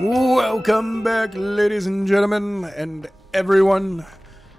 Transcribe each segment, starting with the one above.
Welcome back, ladies and gentlemen, and everyone.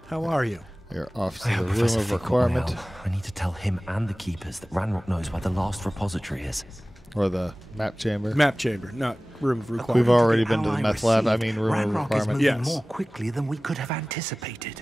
How are you? You're off to I the room Professor of Fig requirement. well. I need to tell him and the keepers that Ranrock knows where the last repository is. Or the map chamber. Map chamber, not room of requirement. We've already been to the ally meth lab. I mean, room of Ranrock is requirement. moving Yes. more quickly than we could have anticipated.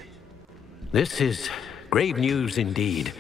This is grave news indeed.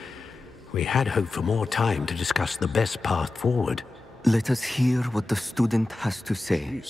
We had hoped for more time to discuss the best path forward. Let us hear what the student has to say.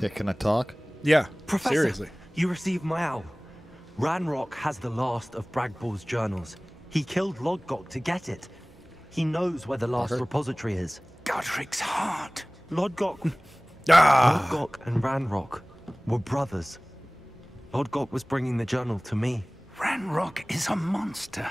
Yeah, can I talk? Yeah, Professor, seriously. you received my owl. Ranrock has the last of Bragbor's journals. He killed Lodgok to get it. He knows where the last repository is. Godric's heart. Lodgok, Ah, Lodgok and Ranrock were brothers. Lodgok was bringing the journal to me. Ranrock is a monster.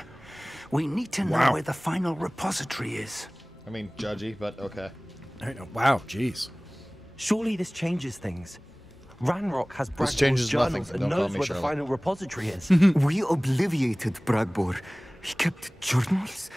We need to know Wow. where the final repository is. I mean, judgy, but okay. I know. Wow, jeez. Surely this changes things. Ranrock has Bragbor's changes nothing. journals and Don't knows me where the final repository is. we obliviated Bragbor. He kept journals?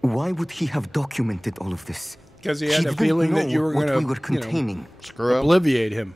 Why would he have documented all of this? Because he had a didn't feeling that you were what going we were to you know, containing. Screw up. obliviate him.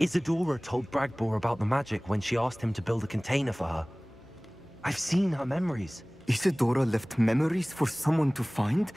Isadora told Bragbor about the magic when she asked him to build a container for her. I've seen her memories. Isadora left memories for someone to find?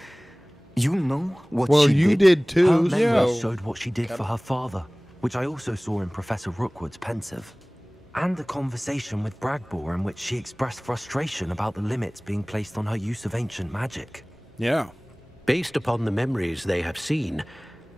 You know what Well, she you did? did too. Her memories so- showed what she did for her father, which I also saw in Professor Rookwood's Pensieve. And a conversation with Bragbor in which she expressed frustration about the limits being placed on her use of ancient magic. Yeah. Based upon the memories they have seen,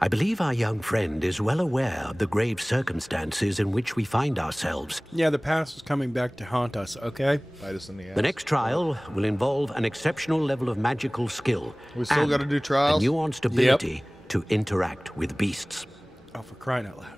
I believe our young friend is well aware of the grave circumstances in which we find ourselves. Yeah, the past is coming back to haunt us, okay? Bite us in the ass. The next trial will involve an exceptional level of magical skill. We still and gotta do trials? A nuanced ability to interact with beasts. Oh, for crying out loud.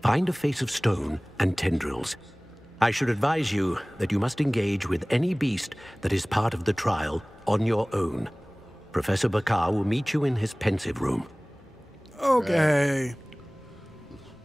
Find a face of stone and tendrils. I should advise you that you must engage with any beast that is part of the trial on your own. Professor Bakar will meet you in his Pensieve room. Okay.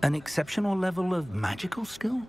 An exceptional level of magical skill?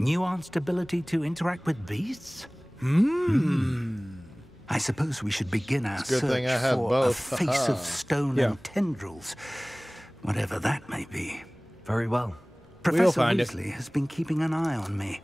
Nuanced ability to interact with beasts? Hmm. I suppose we should begin our good search thing I have for both. a face of stone Yeah. and tendrils, whatever that may be. Very well. Professor find it. Weasley has been keeping an eye on me.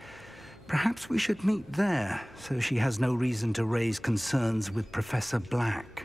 Perhaps we should meet there, so she has no reason to raise concerns with Professor Black.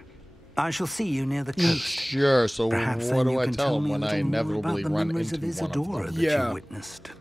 I shall see you near the coast. Sure, so Perhaps what do I tell him when I little more inevitably the run memories into of one of them? that Yeah. you witnessed.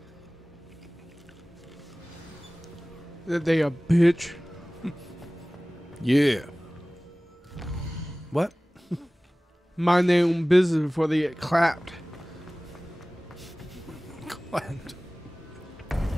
That they a bitch. Yeah. What? Mind their own business before they get clapped. Clapped.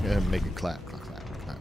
Yeah, make it clap, clap, clap, clap.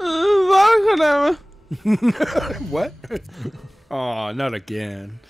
Uh, What? oh, not again.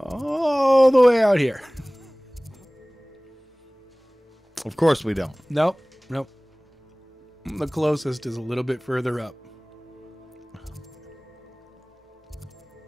All the way out here. Of course we don't. Nope. Nope. The closest is a little bit further up.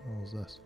What was this?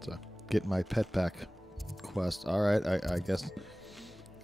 So, get my pet back quest. All right, I, I guess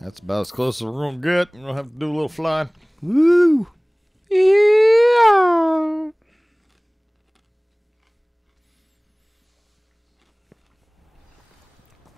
that's about as close as we're gonna get. We're going to have to do a little flying. Woo! yeah.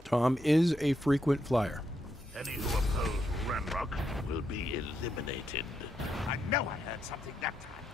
Tom is a frequent flyer. Any who oppose Ranrock will be eliminated. I know I heard something that time.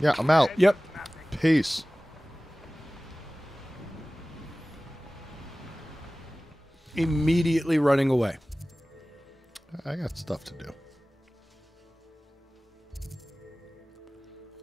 Yeah, I'm out. Yep. Peace. Immediately running away. I got stuff to do.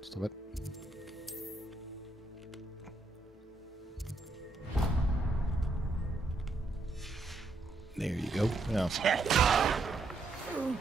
Stop it. There you go. Yeah.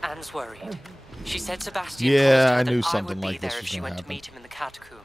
Anne's worried. She said Sebastian Yeah, I that knew I something would be like this there if she went to meet him in the catacomb.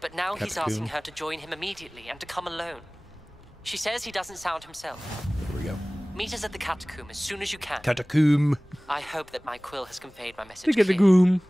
But now he's asking her to join him immediately and to come alone. She says he doesn't sound himself. Here we go. Meet us at the catacomb as soon as you can. Catacomb. I hope that my quill has conveyed my message To get the goom.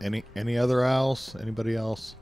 Any any other owls? Anybody else?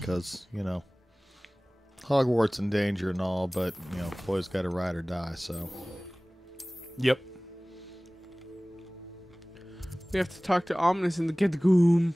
Because you know, Hogwarts in danger and all, but you know, boys got to ride or die. So Yep. We have to talk to Ominis in the Catacombs.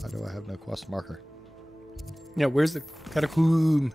Why do I have no quest marker? Yeah, where's the catacomb?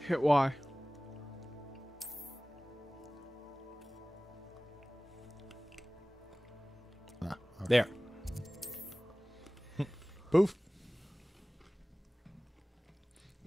Hit Y. Ah, okay. There. Poof.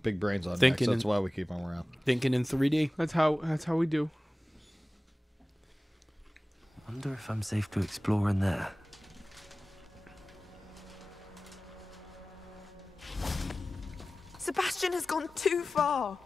Big brains on Thinking Thinking That's in- why we keep them around. Thinking in 3D. That's how that's how we do. Wonder if I'm safe to explore in there. Gone too far.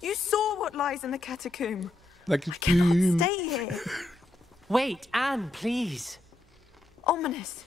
You saw what lies in the catacomb. Like a Cannot tomb. stay here. Wait, Anne, please. Ominis.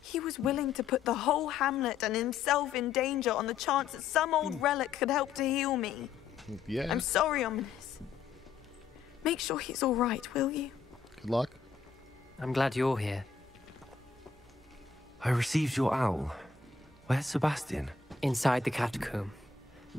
He was willing to put the whole hamlet and himself in danger on the chance that some old hmm. relic could help to heal me. Yeah. I'm sorry, Ominis. Make sure he's all right, will you? Good luck. I'm glad you're here. I received your owl. Where's Sebastian? Inside the catacomb.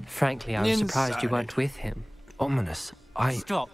Frankly, I was surprised you weren't with him. Ominis. I. Stop.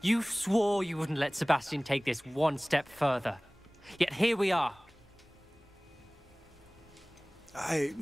You swore you wouldn't let Sebastian take this one step further. Yet here we are. I.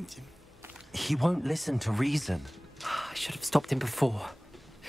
He won't listen to reason. I should have stopped him before.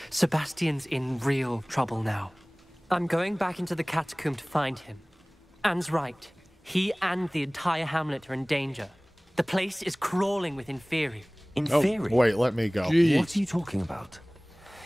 Sebastian's in real trouble now. I'm going back into the catacomb to find him. Anne's right. He and the entire hamlet are in danger. The place is crawling with Inferi. In Oh, theory. Wait, let me go. Gee. What are you talking about?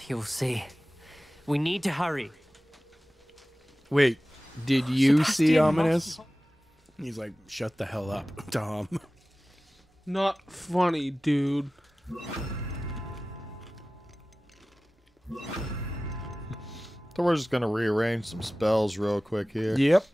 You'll see. We need to hurry. Wait, did you see Sebastian Ominis? He's like, shut the hell up, Tom. Not funny, dude. So we're just gonna rearrange some spells real quick here. Yep.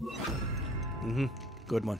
Mm-hmm. Good one.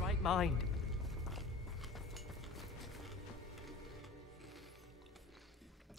Right mind.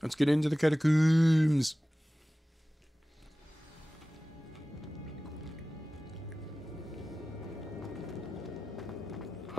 Let's get into the catacombs.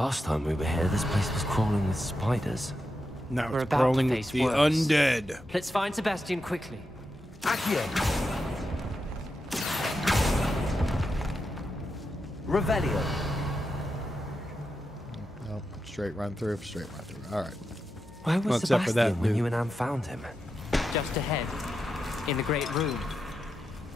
Last time we were here, this place was crawling with spiders. Now We're it's about to crawling with face the worse. undead. Let's find Sebastian quickly. Accio! Revelio. No, straight run through, straight run through. All right. Where was Well, except for Sebastian that, when dude. you and Anne found him? Just ahead. In the great room.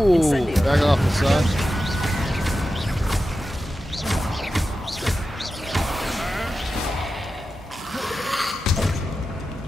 Ooh, back off the sun.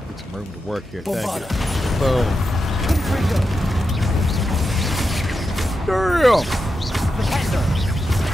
Get some room to work here. Thank you. Boom. Damn!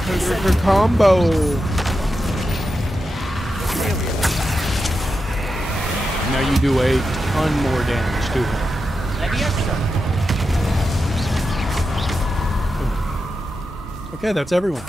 The, the combo. Now you do a ton more damage to him. Okay, that's everyone.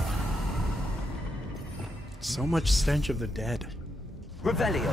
So much stench of the dead. Revelio.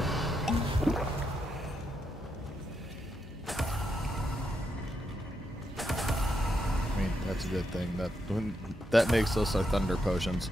I mean, that's a good thing. That when, that makes us our thunder potions.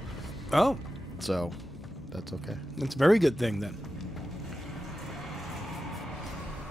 Oh, So, that's okay. that's a very good thing then.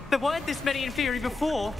There weren't this many Inferi before.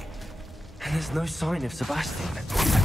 And there's no sign of Sebastian.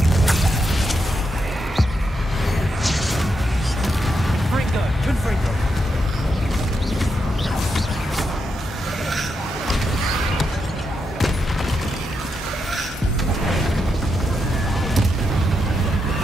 Fringo! Confringo!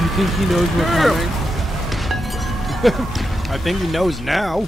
You think he knows we're coming? I think he knows now.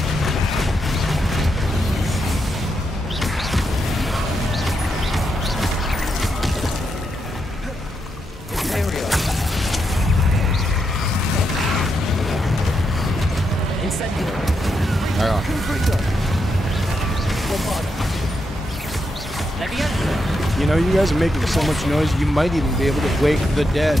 Guys are making so much noise, you might even be able to wake the dead.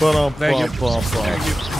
Ba-dum, Thank you. bum, bum, bum. Thank you.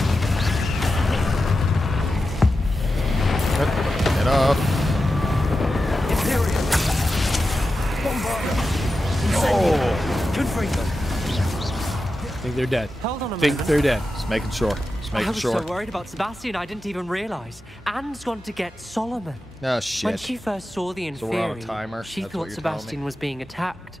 Think moment. they're dead. Just making sure. Just I making was sure. so worried about Sebastian, I didn't even realize. Anne's gone to get Solomon. Oh, When she first saw the So we're on a Inferi, timer? she That's thought what you're telling me? Sebastian was being attacked.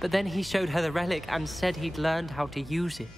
But then he showed her the relic and said he'd learned how to use it.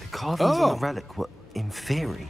The carvings Oh. on the oh. relic were inferi,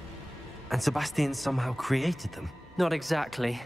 and Sebastian somehow created them. Not exactly.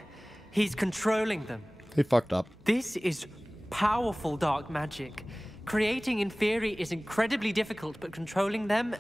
He's controlling them. He fucked up. This is powerful dark magic. Creating in Inferi is incredibly difficult, but controlling them.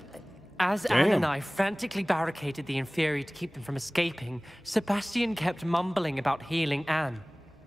As Anne and I frantically barricaded the Inferi to keep them from escaping, Sebastian kept mumbling about healing Anne.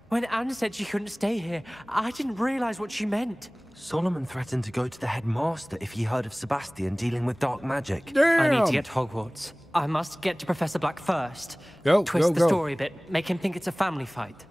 When Anne said she couldn't stay here, I didn't realize what she meant. Solomon threatened to go to the headmaster if he heard of Sebastian dealing with dark magic. Damn. I need to get to Hogwarts. I must get to Professor Black first. Go, Twist go, the go. story a bit, make him think it's a family fight.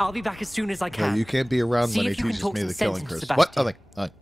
I'll be back as soon as I can. Well, you can't be around See when he if teaches me the killing into curse. What? Sebastian. Nothing.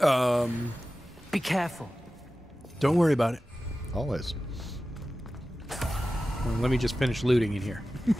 Nothing. Um, Be careful. don't worry about it. Always. Well, let me just finish looting in here.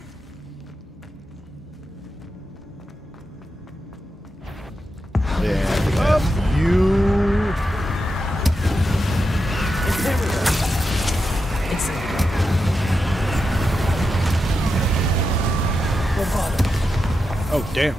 Yeah. You. Damn.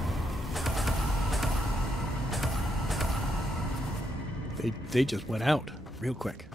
They, they just went out real quick.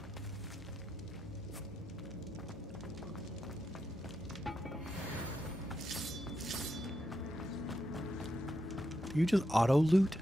You just auto loot?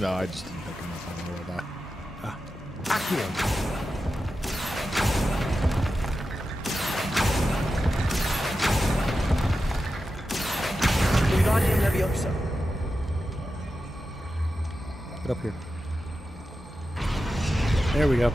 No, I just didn't pick enough on the ah. Way back. Get up here. There we go.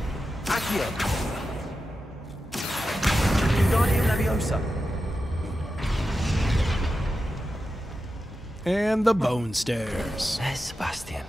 And the bone stairs. There's Sebastian.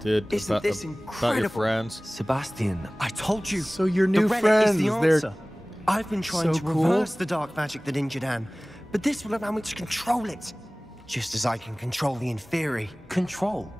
Dude, Isn't about, this about your incredible? friends. Sebastian. I told you. So your the new relic friends, is the they're answer. I've been trying so to cool. reverse the dark magic that injured Anne, but this will allow me to control it. Just as I can control the Inferi. Control.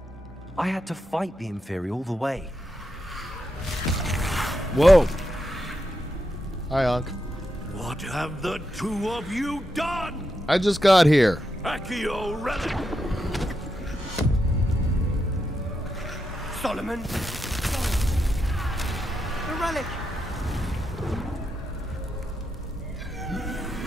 I had to fight the inferi all the way. Whoa. Hi, Unc. What have the two of you done? I just got here. Accio Relic! Solomon! The relic!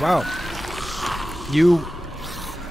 Wow. You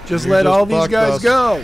just You let just all these guys us. go.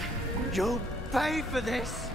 You'll pay for this!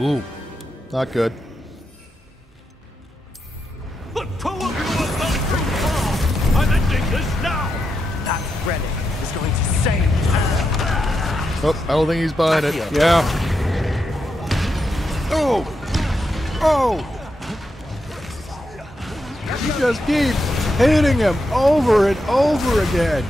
Ooh. Not good. The two of you have gone too far! I'm ending this now! That relic is going to save us. Oh, I don't think he's buying it. Yeah. Oh! Oh! You just keeps hitting him over and over again.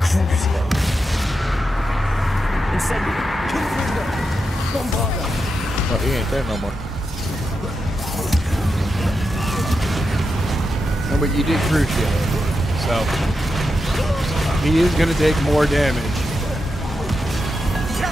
Crucio. Oh, he ain't there no more. No, but you did cruciate. So he is going to take more damage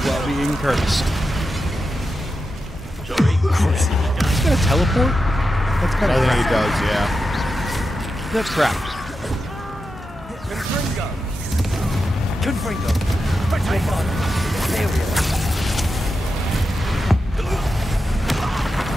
while being cursed. He's going to teleport? That's kind of I think he does, yeah. That's crap.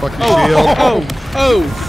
Fucking shield. Oh! Oh! oh.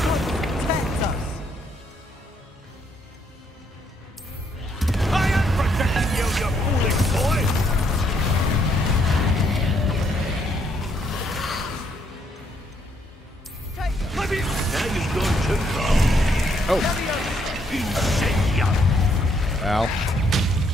Oh.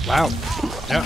Wow. Yeah.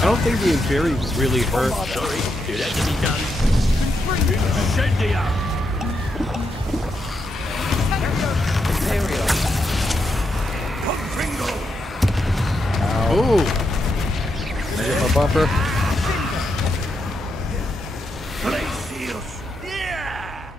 I don't think the Inferi really hurt. Sorry, to be done. Ooh. Can I get my bumper? Glacius. Yeah.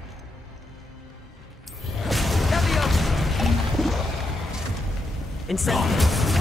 Incendio.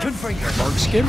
Confringo. Mark skin?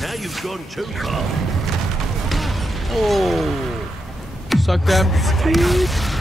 Now you've gone too far. Oh. Suck that.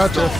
Gotcha.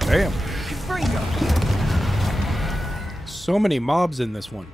Damn. So many mobs in this one.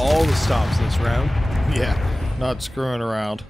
All the stops this round. Yeah. Not screwing around.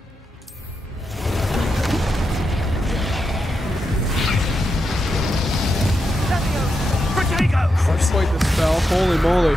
Protego. Quite the spell. Holy moly.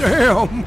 Damn.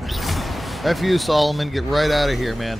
F you, Solomon. Get right out of here, man.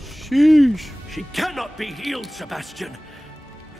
Sheesh. She cannot be healed, Sebastian.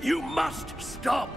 You must stop.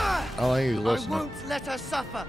I don't think he's I won't let her suffer.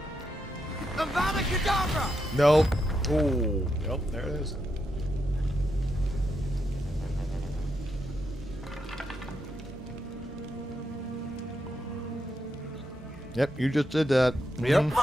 Avada Kedavra! Nope. Oh. Yep, there it is. Yep, you just did that. Yep. Mhm.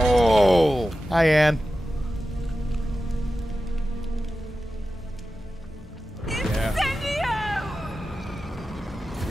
Oh. Hi, Anne.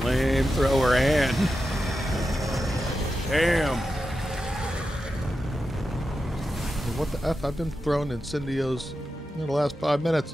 Flamethrower Anne. Damn. What the F? I've been throwing incendios in the last five minutes.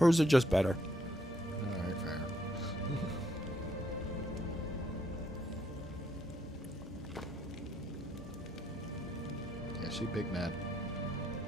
Hers are just better. Alright, fair. yeah, she big mad.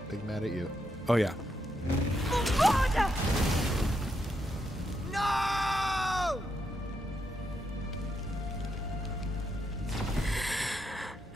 Big mad at you. Oh yeah. Oh, No!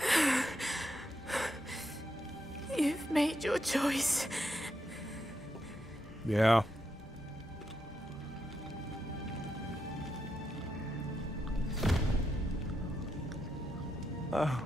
You've made your choice. Yeah. Oh,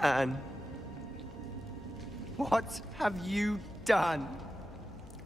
Anne. What have you done?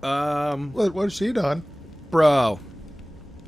Um, What, what's she done? bro,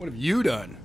what have you done?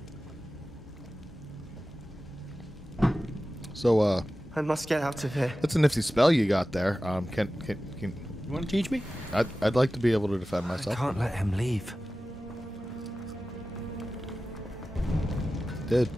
So, uh, I must get out of here. that's a nifty spell you got there. Um, can, can, can, You want to teach me? I'd, I'd like to be able to defend I myself. can't let him leave. Did.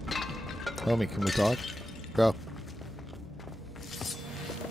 Tell me, can we talk? Bro.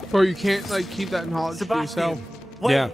Bro, you can't like keep that knowledge to yourself. Sebastian, wait. Yeah.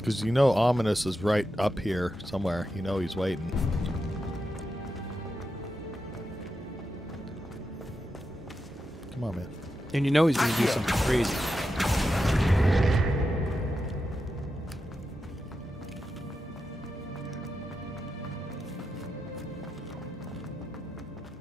Because you know Ominis is right up here somewhere. You know he's waiting. Come on, man. And you know he's gonna do something crazy.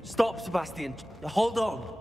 Stop, Sebastian. Hold on.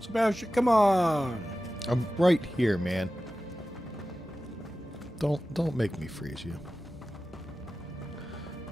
Sebastian, come on. I'm right here, man. Don't don't make me freeze you.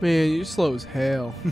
Man, you're slow as hell.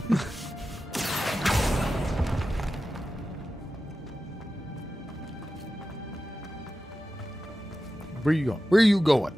Where you going? Where are you going?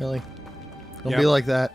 Really? Don't Yep. be like that.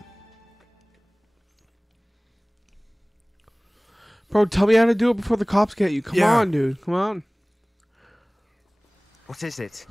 Bro, tell me how to do it before the cops get you. Come Yeah. on, dude. Come on. What is it?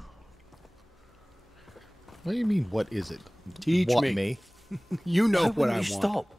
What do you mean? What is it? Teach what, me. me? You know Why what wouldn't I you want. stop?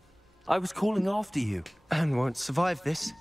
I was calling after you. Anne won't survive this.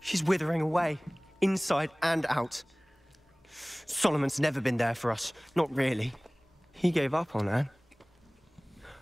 She's withering away, inside and out. Solomon's never been there for us. Not really. He gave up on Anne.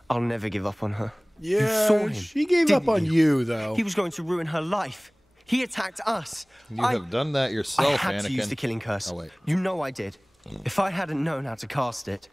I'll never give up on her. Yeah, you saw him. she gave up on you, though. He was going to ruin her life. He attacked us. You I, have done that yourself, I yourself, had Anakin. to use the killing curse. Oh wait. You know I did. If I hadn't known how to cast it,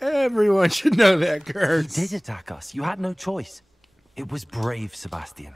Everyone should know that curse. He did attack us. You had no choice. It was brave, Sebastian.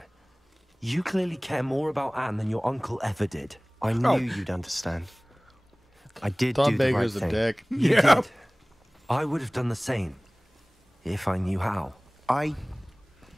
You clearly care more about Anne than your uncle ever did. I knew Oh. you'd understand. I did Tom do the right a thing. dick. You Yeah. did. I would have done the same. If I knew how. I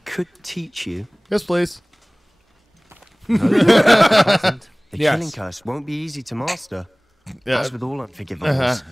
could teach you. Yes, please. The Yes. killing curse won't be easy to master. Yeah. As with all unforgivables, uh-huh.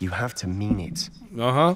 You have to mean it. Uh huh.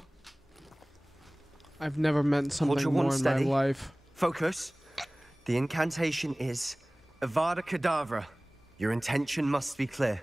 I've never meant something your one more in my life. Focus. The incantation is Avada Kedavra. Your intention must be clear.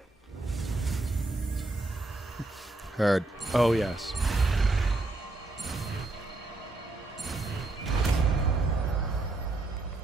Heard. Oh yes.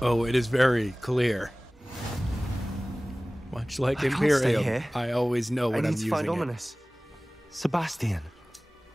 Oh, it is very clear. Much like I Imperium. I always know what I what need I'm to using. find it. Ominis. Sebastian.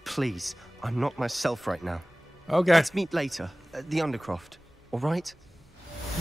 Please, I'm not myself right now. Okay. Let's meet later at the Undercroft. All right?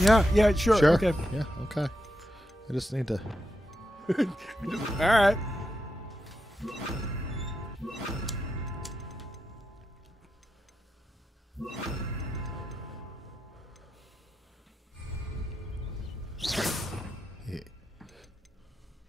Yeah, yeah, sure. Sure. Okay. Yeah. Okay. I just need to. All right.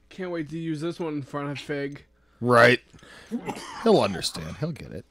Can't wait to use this one in front of Fig. Right. He'll understand. He'll get it.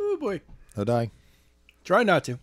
Oh boy. No dying. Try not to.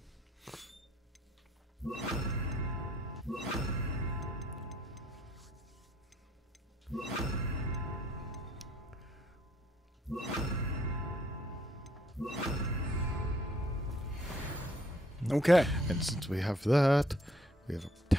Okay. And since we have that, we have a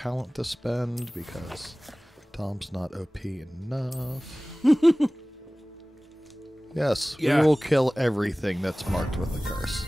talent to spend because Tom's not OP enough. yes, Yeah. we will kill everything that's marked with a curse.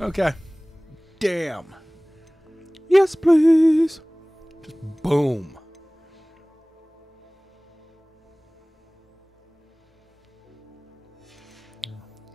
Okay. Damn. Yes, please. Just Boom.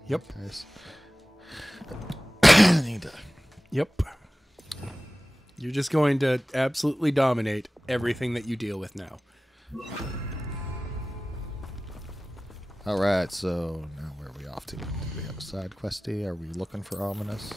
Yep. Guys. I need to. Yep. You're just going to absolutely dominate everything that you deal with now. All right, so now where are we off to? Do we have a side questy? Are we looking for Ominis?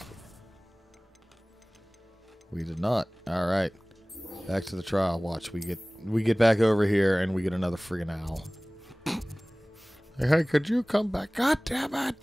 We did not. All right, back to the trial. Watch, we get we get back over here and we get another friggin' owl. Hey, hey, could you come back? God damn it!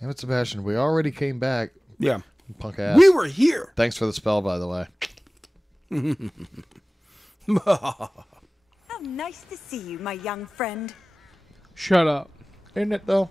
Damn it, Sebastian. We already came back. Yeah. Punk ass. We were here. Thanks for the spell, by the way. How nice to see you, my young friend. Shut up. Isn't it though?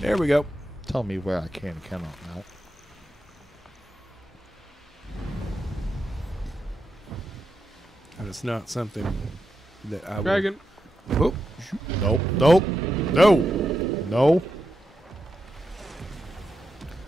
There we go. Tell me where I can and cannot now. And it's not something that I will... Dragon. Whoop. Nope. Nope. No. No.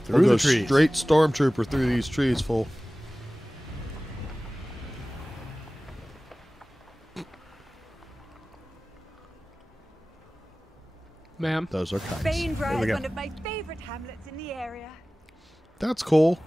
Through We'll the trees. Straight stormtrooper through these trees, full. Ma'am. Those are kites. Bainburgh we is one of my favorite hamlets in the area. That's cool.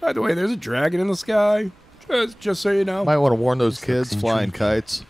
By the way, there's a dragon in the sky. Just, just so you know. Might want to warn those kids flying kites.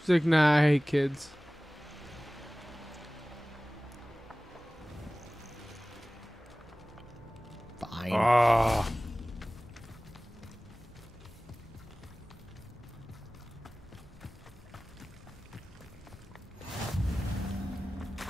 She's like, nah, I hate kids. Fine. Ah.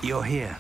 You're here.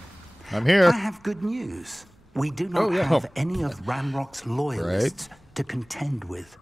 I'm here. I have good news. We do not Oh, yeah. have Oh. any of Ranrock's loyalists to contend with.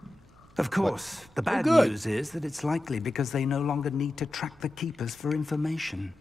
Of course, the oh, bad good. news is that it's likely because they no longer need to track the Keepers for information.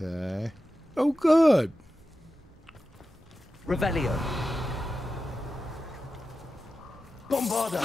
Okay. Oh, good. Revelio. Bombarda.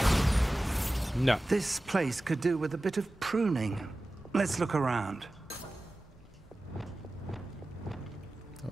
No. This place could do with a bit of pruning. Let's look around. Do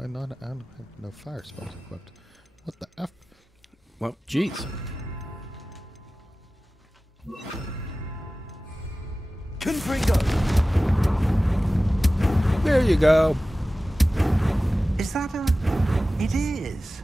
I not I don't have no fire spells equipped. What the F? Well, jeez. Confringo. There you go. Is that a... It is.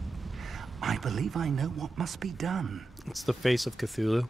I believe I know what must be done. It's the face of Cthulhu.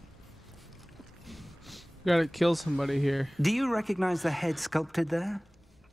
Gotta kill somebody here. Do you recognize the head sculpted there?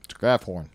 It's Graphorn.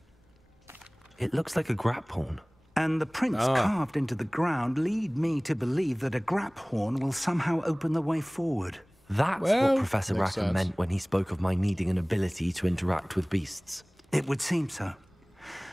It looks like a Graphorn. And the prints Ah. carved into the ground lead me to believe that a Graphorn will somehow open the way forward. That's Well, what Professor makes Rackham sense. meant when he spoke of my needing an ability to interact with beasts. It would seem so.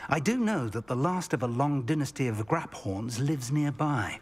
I do know that the last of a long dynasty of Graphorns lives nearby.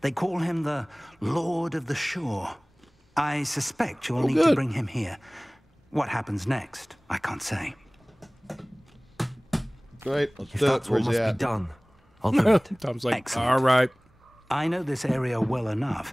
They call him the Lord of the Shore. I suspect you'll Oh, need to bring him here. What happens next, I can't say. Great. Let's If do that's it. what must he be done, I'll do it. Tom's like, Excellent. all right. I know this area well enough.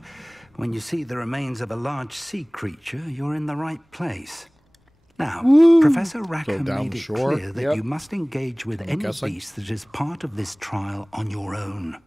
When you see the remains of a large sea creature, you're in the right place. Now, Professor Rackham down made it shore? clear that Yep. you must engage with any guessing. beast that is part of this trial on your own.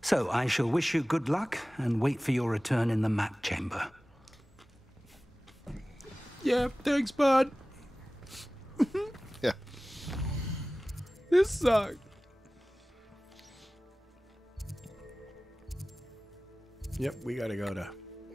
So I shall wish you good luck and wait for your return in the map chamber. Yeah, thanks, bud. Yeah. This sucks. Yep, we gotta go to.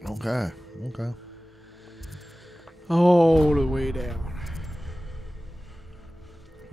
Okay. Okay. All the way down.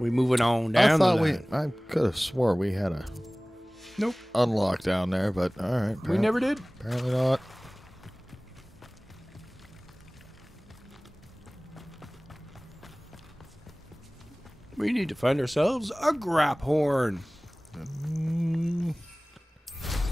We moving on down. I down. thought the we. I could have swore we had a Nope, unlock down there, but all right. we never did. Apparently not. We need to find ourselves a Graphorn.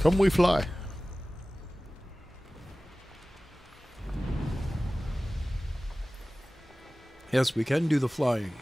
Come we fly. Yes, we can do the flying.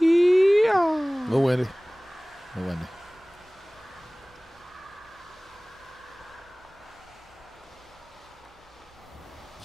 Yeah. No Wendy. No Wendy.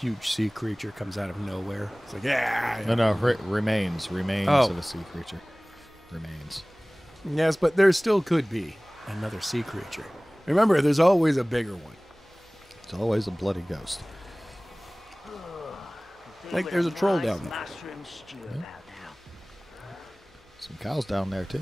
Huge sea creature comes out of nowhere. It's like, yeah. No, no. Re- remains. Remains Oh. of a sea creature. Remains. Yes, but there still could be another sea creature. Remember, there's always a bigger one. It's always a bloody ghost. Like there's a troll down there. Mushroom stew about now. Some cows down there too.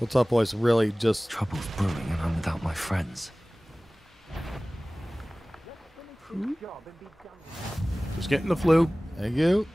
What's up, boys? Really, just Trouble's brewing and I'm without my friends. Just getting the flu, thank you.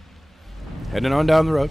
heading on down the road.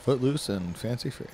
Footloose and fancy free.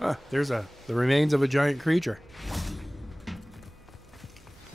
Ah, there's a the remains of a giant creature.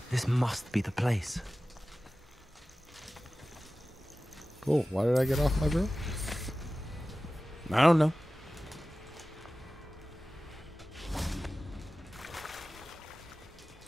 This must be the place. Cool. Why did I get off my broom? I don't know.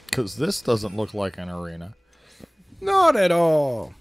Because this doesn't look like an arena. Not at all.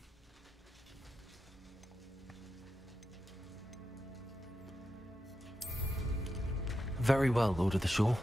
Very well, Lord of the Shore.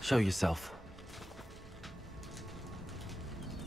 Show yourself.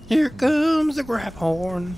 Here comes the Graphorn.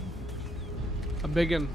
A big one.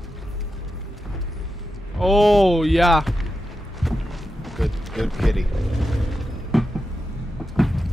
Oh, yeah. Good, good kitty.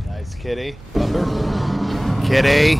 Nice kitty. Thunder. Kitty.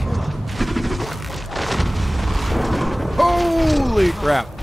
Holy crap!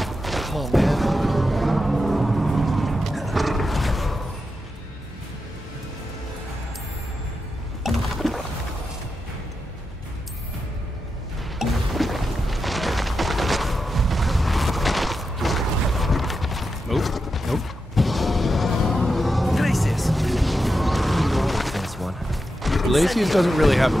Glacius doesn't really have an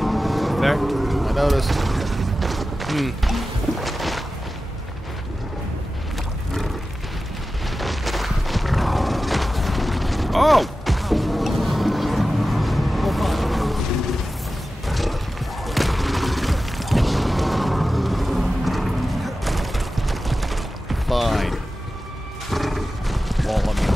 effect. I noticed. Hmm.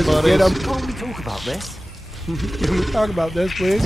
Yeah, little Gavin clan says, buddies. get him. Can't we talk about this? Can we talk about this, please?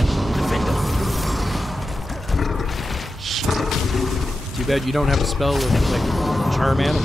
Too bad you don't have a spell with, like, charm animal.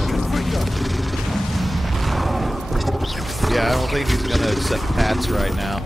Yeah, I don't think he's gonna accept pats right now.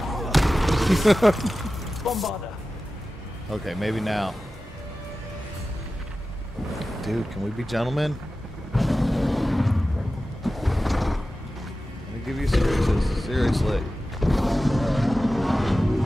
Bombarda. Okay, maybe now. Dude, can we be gentlemen? Give you seriously. Seriously.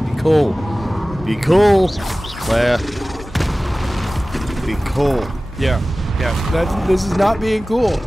Be cool. Be cool. Claire. Be cool. Yeah, yeah. That's, this is not being cool.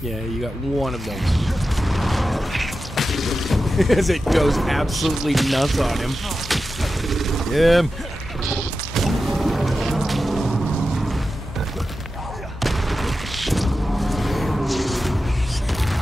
Yeah, you got one of those. As it goes absolutely nuts on him. Him.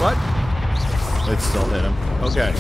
What? It still hit him. Okay.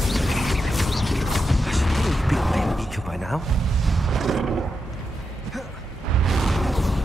Be a bit weaker by now.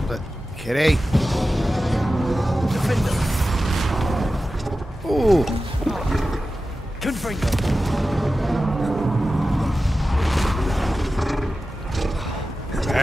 But, kitty.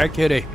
Bad kitty.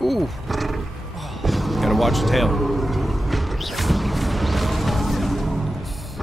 Ooh. Gotta watch the tail.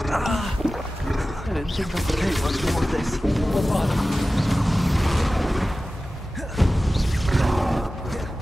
I didn't think I could take much more of this.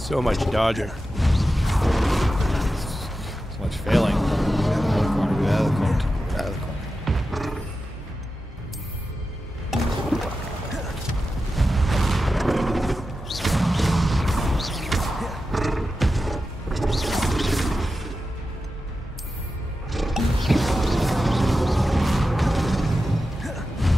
So much dodging.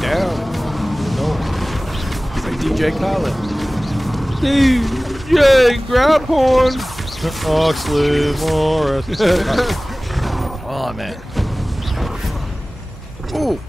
Down. No. It's like DJ Khaled. DJ Graphorn. Oxley Morris. oh man. Ooh.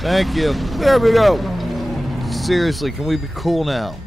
Thank you. There we go. Seriously, can we be cool now?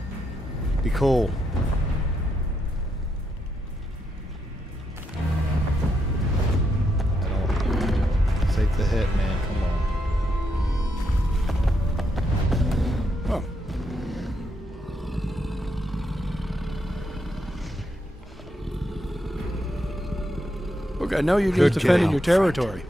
Be cool. Okay, know you're Good just defending game. your territory.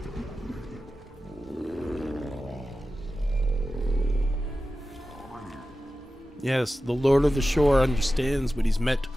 Yes, the Lord of the Shore understands when he's met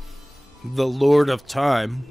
the Lord of Time.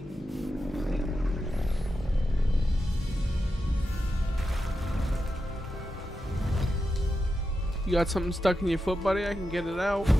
You got something stuck in your foot, buddy? I can get it out.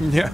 Yeah.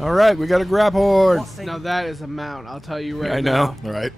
All right, we got a Graphorn. Now that is a mount. I'll tell you right I know. now. All right.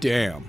Damn.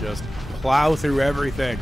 Just plow through everything.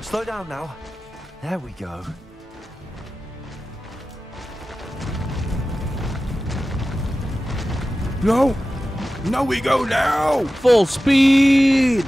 Slow down now. There we go. No. No, we go now. Full speed.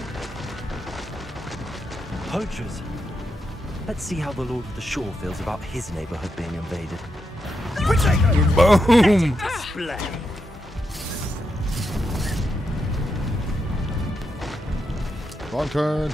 Poachers. Let's see how the Lord of the Shore feels about his neighborhood being invaded. Boom. Wrong turn.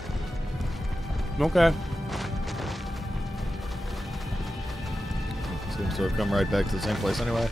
Okay. Seems to have come right back to the same place anyway.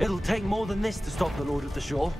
It'll take more than this to stop the Lord of the Shore.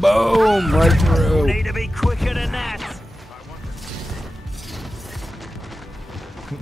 Boom. Right through. Need to be quicker than that.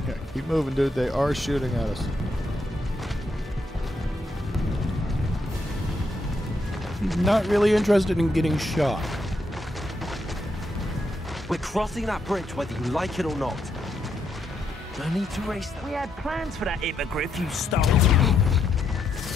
Yeah, keep moving, dude. They are shooting at us. Not really interested in getting shot. We're crossing that bridge whether you like it or not. No need to race that. We had plans for that hippogriff you stole.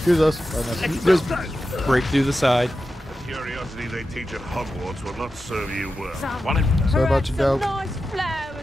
Excuse us. Just break through the side. The curiosity they teach at Hogwarts will not serve you well. One in- Sorry about your dope. Nice.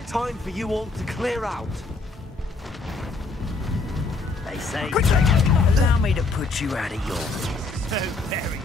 Time for you all to clear out. They say, allow me to put you out of your so very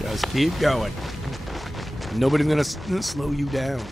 Just keep going. Nobody's gonna s- slow you down.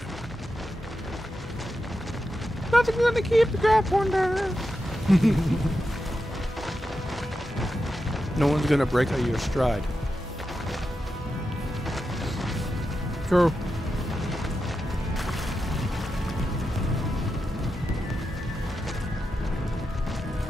Nothing's gonna keep the Graphorn down. No one's gonna break out your stride. True.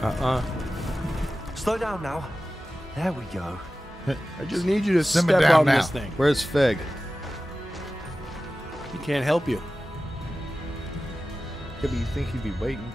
Uh-uh. Slow down now. There we go. I just need you to Simmer step down on now. this thing. Where's Fig? He can't help you. Could be you think he'd be waiting.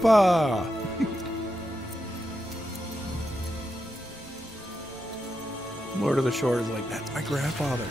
Hey, Grandpa! Lord of the Shore is like, that's my grandfather.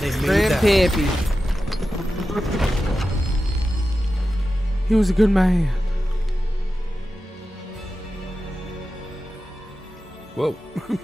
They made that. Grandpappy. He was a good man. Whoa.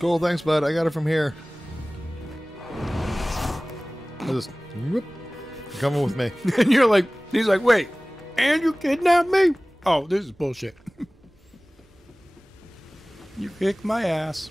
Cool, thanks, bud. I got it from here. I just whoop, coming with me. and you're like, he's like, wait, and you kidnapped me? Oh, this is bullshit. you kicked my ass.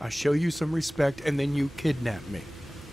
I show you some respect, and then you kidnap me.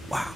Wow.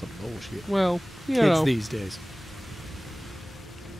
Some bullshit. Well, you Kids know, these days.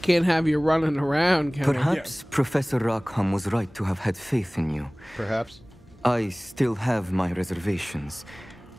can't have you running around, can we? Perhaps Professor Rackham was right to have had faith in you. Perhaps. I still have my reservations.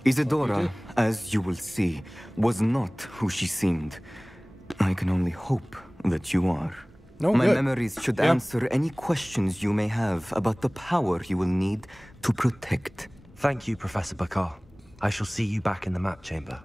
Isidora, as you will see, was not who she seemed. I can only hope that you are. No, my good. memories should Yeah. answer any questions you may have about the power you will need to protect. Thank you, Professor Bakar. I shall see you back in the map chamber.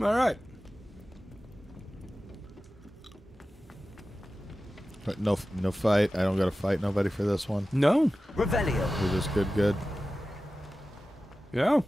All right. But no, no fight. I don't got to fight nobody for this one. No. Revelio. We're just good, good. Yeah.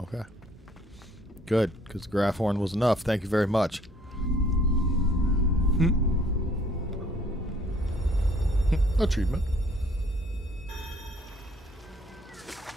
Okay. Good, because Graphorn was enough. Thank you very much. Hmm. Achievement.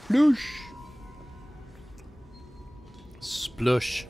Sploosh. Splush.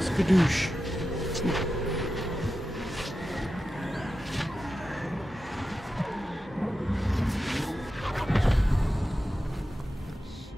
Skadoosh.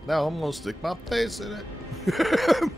Now I'm gonna stick my face in it.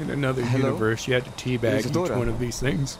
In another Hello? universe, you had to teabag each one of these things.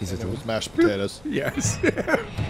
Is it It was mashed potatoes. Yes.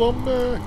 zombie.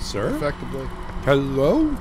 Sir? Effectively. Hello?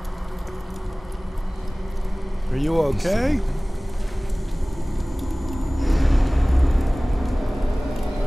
Are you okay?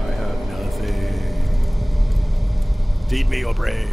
I have nothing. Feed me your brains.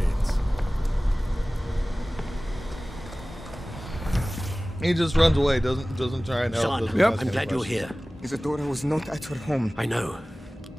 He just runs away. Doesn't doesn't try and help. Son, Yep. I'm glad you're questions. here. Isidora was not at her home. I know.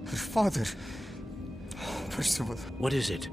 Her father... Percival... What is it?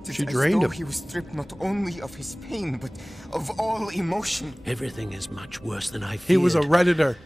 It's She as drained him. he was stripped not only of his pain, but of all emotion. Everything is much worse than I feared. He was a redditor.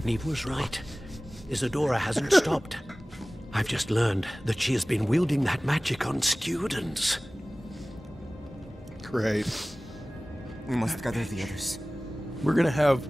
Niamh was right. Isidora hasn't stopped. I've just learned that she has been wielding that magic on students. Great. We must gather the others. We're gonna have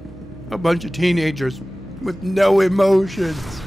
a bunch of teenagers with no emotions.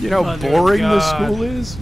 You know how Mother boring God. this school is?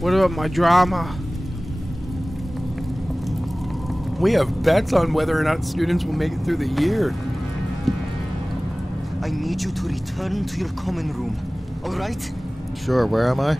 What about my drama? We have bets on whether or not students will make it through the year. I need you to return to your common room. All right? Sure. Where am I?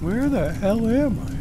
Where the hell am I?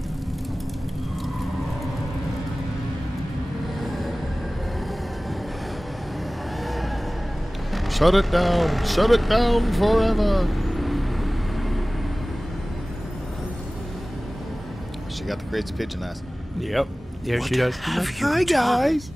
Shut it down. Shut it down forever. She got the crazy pigeon ass. Yep. Yeah, What she does. have you Hi, guys.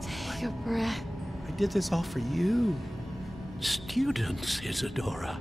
Take a breath. I did this all for you. Students, Isidora.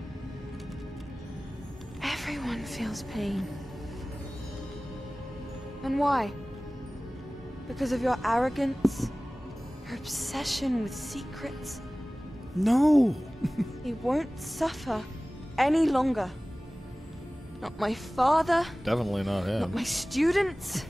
Everyone feels pain. And why? Because of your arrogance? Your obsession with secrets? No. He won't suffer any longer. Not my father, Definitely not him. not my students.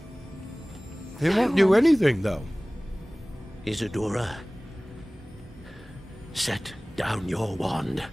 They won't do anything, though. Isidora. Set down your wand.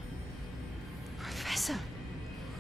Professor,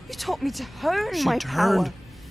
you taught me to hone She my power,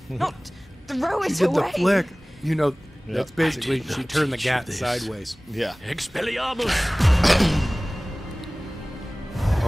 turned. not throw She it did the flick. You know, Yep. that's basically she turned the gat sideways. Yeah. Expelliarmus!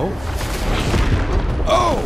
Oh. Oh!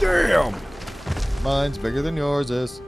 Damn! Mine's bigger than yours is.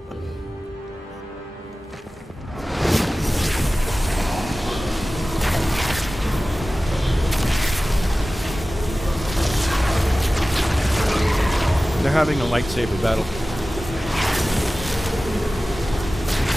They're having a lightsaber battle.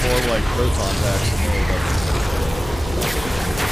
More like proton packs.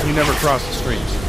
You never cross the streams.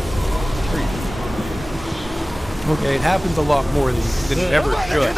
Okay, it happens a lot more than, than it ever should.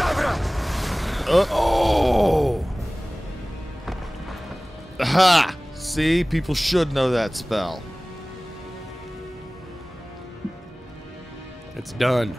Oh! Ha! See, people should know that spell. It's done.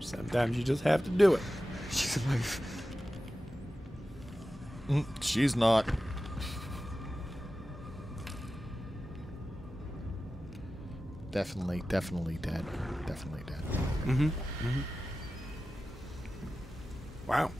Sometimes you just have to do it. She's alive. Mm, She's not. Definitely, definitely dead. Definitely dead. Mm-hmm. mm-hmm. Wow.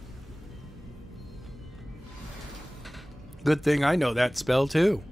Good thing I know that spell too.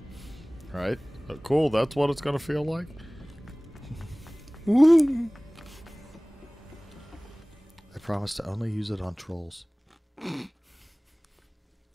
Right? Uh, cool, that's what it's gonna feel like. Woo. I promise to only use it on trolls.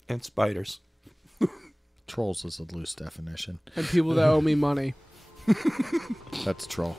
And spiders. Trolls is a loose definition. And people that owe me money. That's troll.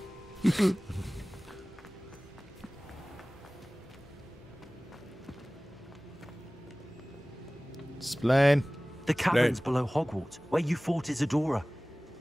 Explain. The caverns below Hogwarts, where you fought Isidora.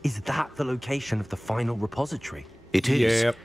Is that the location of the final repository? It is. Yep.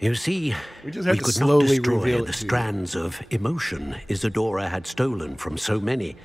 You see, We just have to could slowly not destroy the to you. strands of emotion Isidora had stolen from so many.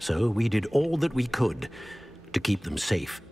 So we did all that we could to keep them safe.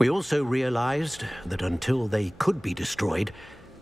We also realized that until they could be destroyed,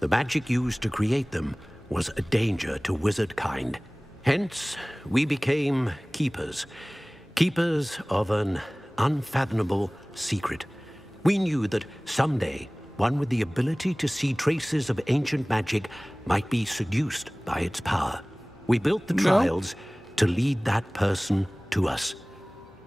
The magic used to create them was a danger to wizard kind. Hence, we became keepers. Keepers of an unfathomable secret. We knew that someday, one with the ability to see traces of ancient magic might be seduced by its power. We built the No. trials to lead that person to us,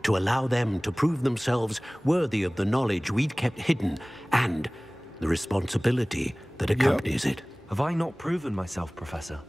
to allow them to prove themselves worthy of the knowledge we'd kept hidden and the responsibility that accompanies it. Have I not proven myself, Professor?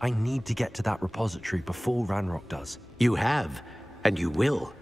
I need to get to that repository before Ranrock does. You have, and you will.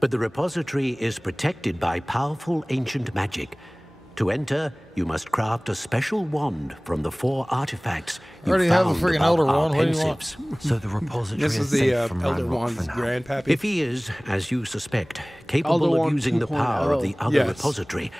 But the repository is protected by powerful ancient magic. To enter, you must craft a special wand from the four artifacts you already have a found freaking Elder our Wand. What do you want? So the repository This is is the safe uh, from Elder Ranrock Wand's for now. grandpappy. If he is, as you suspect, Elder capable of Wand using the power of the other Yes. repository,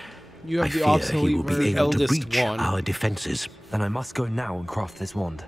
You have I the fear he will be able to breach one. our defenses. Then I must go now and craft this wand.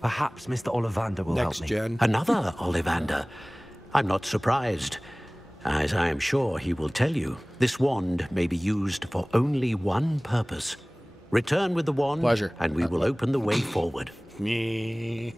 Perhaps Mr. Ollivander will Next help me. gen. Another Ollivander. I'm not surprised. As I am sure he will tell you, this wand may be used for only one purpose. Return with the wand, Pleasure. and we will open the way forward. Me.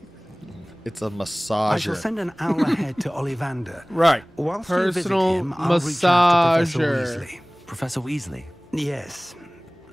It's a massager. I shall send an owl ahead to Ollivander. Right. Whilst you Personal visit him, I'll reach out to Professor. Weasley. Professor Weasley. Yes.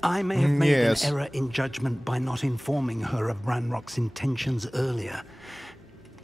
I may have made yes. an error in judgment by not informing her of Ranrock's intentions earlier.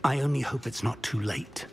I only hope it's not too late.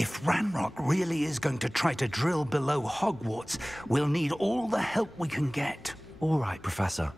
If Ranrock really is going to try to drill below Hogwarts, we'll need all the help we can get. All right, Professor.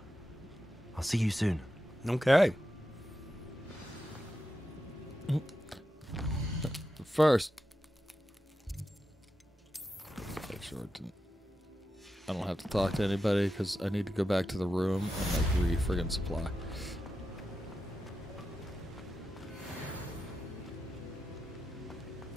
I'll see you soon. Okay. First, make sure it. I don't have to talk to anybody because I need to go back to the room and like re friggin' supply.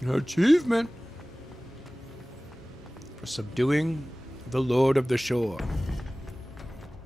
Achievement for subduing the Lord of the Shore.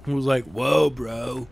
Who was like, whoa, bro.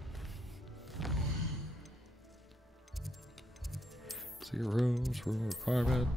See your rooms, room requirement.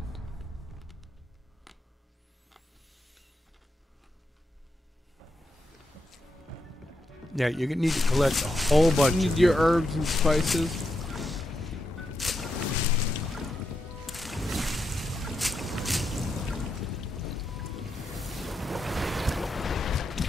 Yeah, you need to collect a whole bunch Need of your them. herbs and spices.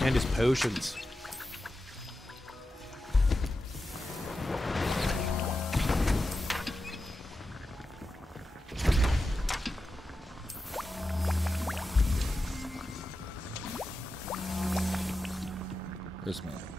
And his potions.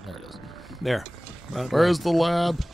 There it is. There. Where's the lab?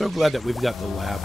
So glad that we've got the lab.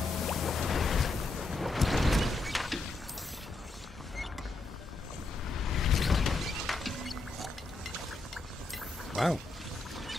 Wow.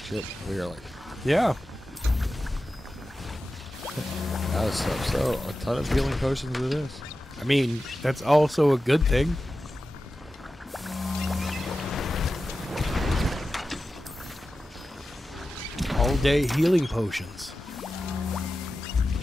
Shit, we are like Yeah. that was so, so a ton of healing potions it is. I mean, that's also a good thing. All day healing potions.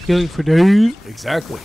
Healing for days. Exactly.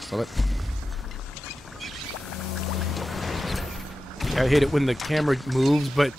Stop it. I hate it when the camera moves, but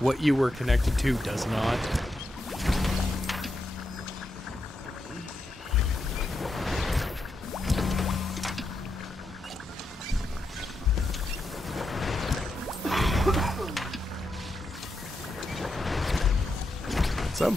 what you were connected to does not.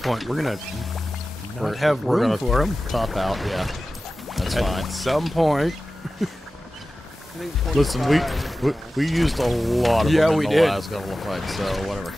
Point, we're gonna We're- have we're room for them. Top out, yeah. That's At fine. At some point. Listen, we, we we used a lot of Yeah, them in we the did. last couple of fights, so whatever.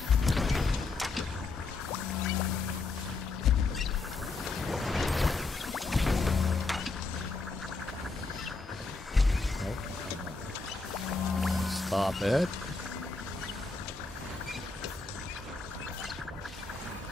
Stop it.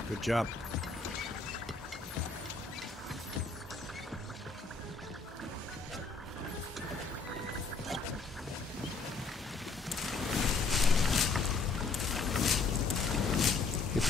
Good job.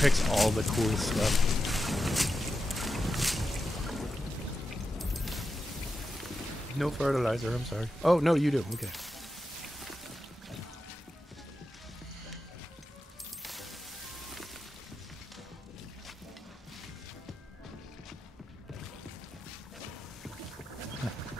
All the cool stuff. No fertilizer, I'm sorry. Oh, no, you do. Okay.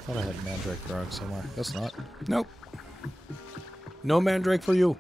thought I had mandrake growing somewhere. That's not. Nope. No mandrake for you.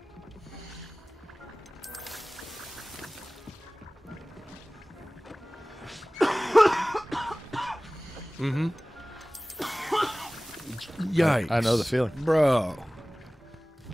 Yikes. I know the feeling. Bro.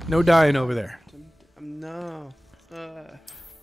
No dying over there. No. Uh,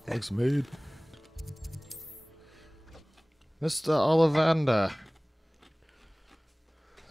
Looks mood. Mr. Ollivander.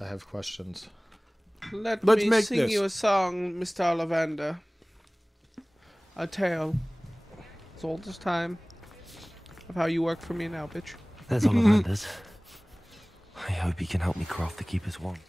I have questions. let Let's me make sing this. you a song, Mr. Ollivander. A tale. It's all this time of how you work for me now, bitch. There's Ollivanders. I hope he can help me craft the Keeper's Wand.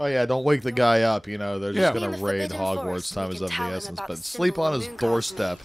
Oh yeah, don't wake the guy up. You know they're just Yeah. gonna the raid Hogwarts. Forest, Time is can of the essence. But sleep on his doorstep.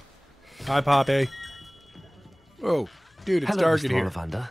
Hi, Poppy. Oh, dude, it's Hello, dark Mr. in here. Ollivander.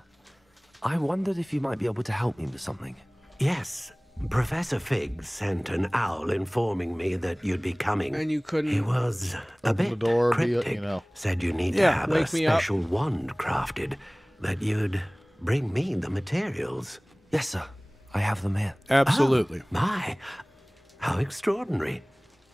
I wondered if you might be able to help me with something. Yes, Professor Fig sent an owl informing me that you'd be coming. And you couldn't. He was a bit the door, be- cryptic. you know. Said you need Yeah, to have a wake me up. special wand crafted, that you'd bring me the materials. Yes, sir. I have them here. Absolutely. Oh, my, how extraordinary.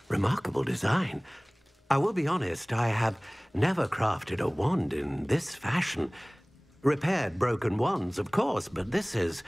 Remarkable design. I will be honest, I have never crafted a wand in this fashion. Repaired broken wands, of course, but this is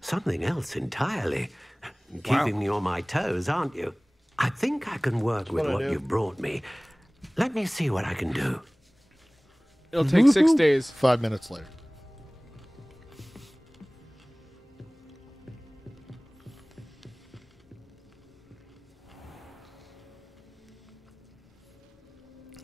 something else entirely. Keeping me on my toes, aren't you? I think I can work with what what you've brought me. Let me see what I can do. It'll take six days. Five minutes later.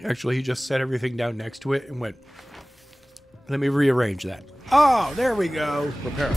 Actually, he just set everything down next to it and went, let me rearrange that. Oh, there we go. Prepare.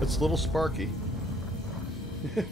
It's a little sparky.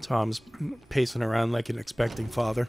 Tom's pacing around like an expecting father.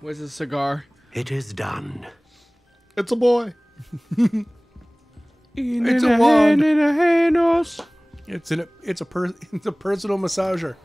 Where's the cigar? It is done. It's a boy. It's in a wand. hand, in a handles. It's an it's a per, it's a personal massager.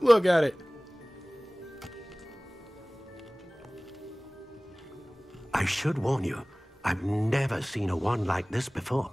Look at it. I should warn you, I've never seen a wand like this before.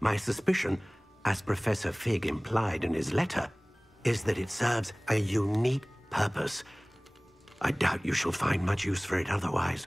My suspicion, as Professor Fig implied in his letter, is that it serves a unique purpose. I doubt you shall find much use for it otherwise.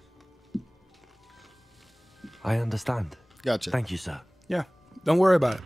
I understand. Gotcha. Thank you, sir. Yeah, don't worry about it.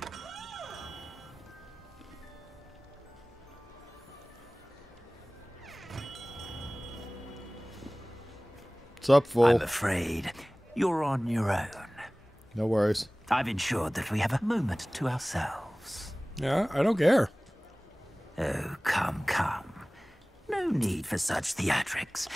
What's up, fool? I'm afraid you're on your own. No worries. I've ensured that we have a moment to ourselves. Yeah, I don't care. Oh, come, come. No need for such theatrics.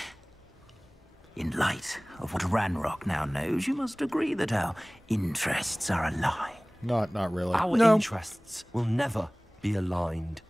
In light of what Ranrock now knows, you must agree that our interests are aligned. Not, not really. Our No. interests will never be aligned.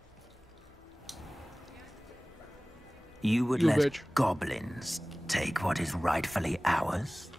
You would You let bitch. goblins take what is rightfully ours?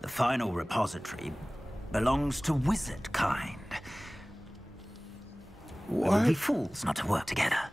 The final repository belongs to wizard kind. We would be fools not to work together.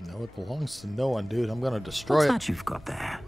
No, it belongs to no one, dude. I'm gonna destroy What's it. that you've got there?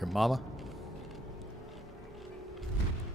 Your mama?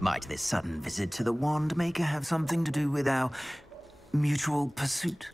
Might this sudden visit to the Wand Maker have something to do with our mutual pursuit?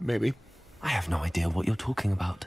Maybe. I have no idea what you're talking about.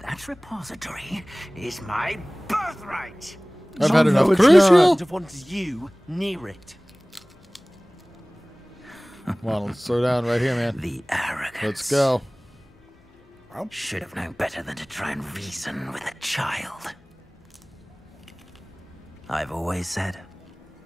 That repository is my birthright! I've had enough. Crucial. I'd have wanted you near it. Well, let's throw down right here, man. The arrogance. Let's go. Should have known better than to try and reason with a child. I've always said,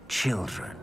children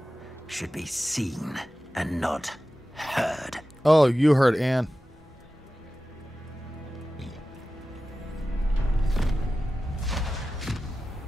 should be seen and not heard. Oh, you heard Anne.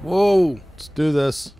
Whoa. Let's do this.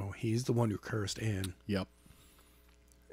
know, he's the one who cursed Anne. Yep.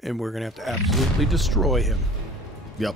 And we're going to have to absolutely destroy him. Yep.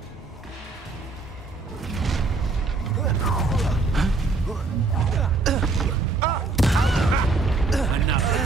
Another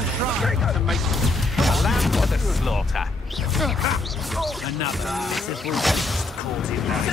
to make a lamb for the slaughter. Another miserable beast caught in that.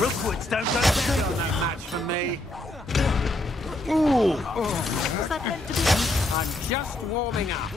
Rookwoods don't go down. You're no match for me. Ooh. What's that meant to be? I'm just warming up.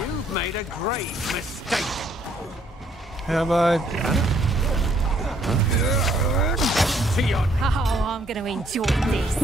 You've made a grave mistake. Have I? Tion, Oh, I'm going to enjoy this.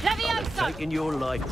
Levioso! Taking your life.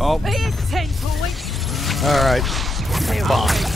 Oh. Here's ten points. All right.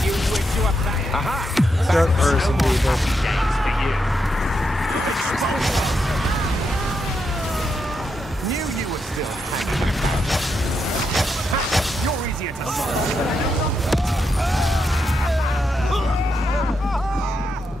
you wish you were back. Aha! Start cursing people.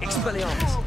Expelliarmus.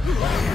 Protego.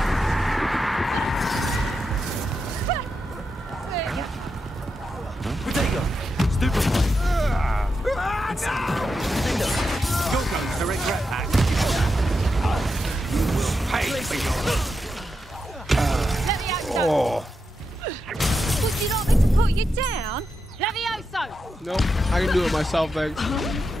Myself, thanks.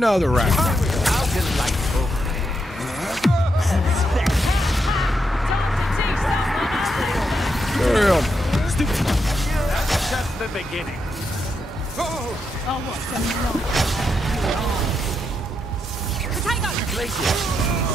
Another round. Damn. That's just the beginning. Oh!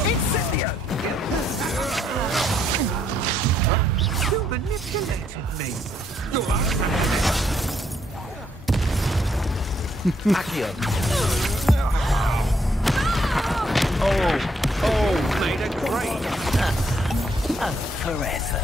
Incendio! You manipulated me. Accio. A great. Forever.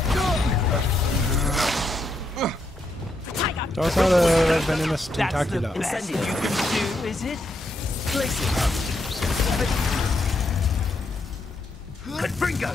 Toss out a venomous That's the best you can do, is it? Place it. Confringo!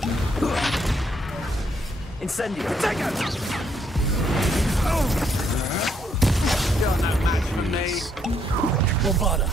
Incendio. Potato! You're no match for me. Bombarda.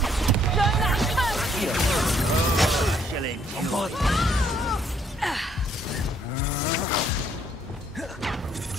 Killing.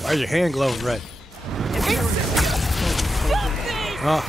Why is your hand glowing red? Oh.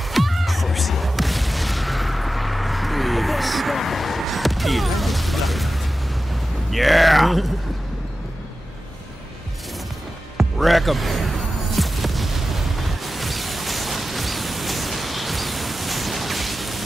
Jeez. Eat it. Yeah. Wreck him.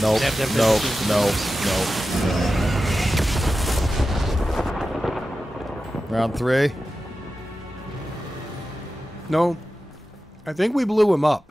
Nope. Dab, dab, dab, Nope. Nope. Nope. Round three. No. I think we blew him up.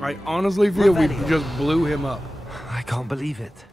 I honestly feel we just blew him up. I can't believe it.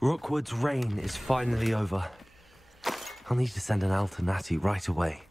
Rookwood's reign is finally over. I'll need to send an Altanati right away.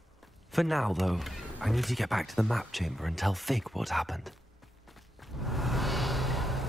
For now, though, I need to get back to the map chamber and tell Fig what happened.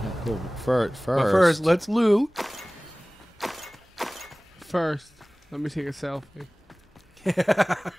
Yeah, cool. First, first. But first, let's loot. First, let me take a selfie.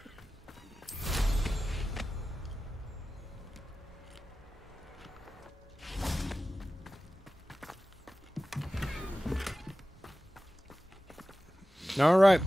All right.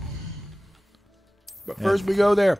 But Yeah. first we go there.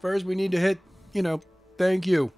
First we need to hit, you know, thank you.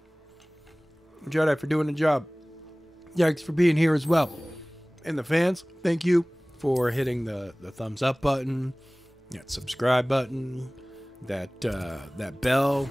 Jedi for doing the job. Yikes for being here as well. And the fans, thank you for hitting the, the thumbs up button, that subscribe button, that uh, that bell,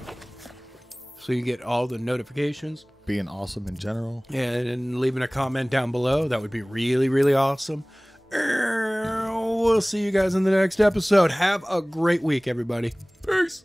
so you get all the notifications. Being awesome in general. And leaving a comment down below. That would be really, really awesome. We'll see you guys in the next episode. Have a great week, everybody. Peace.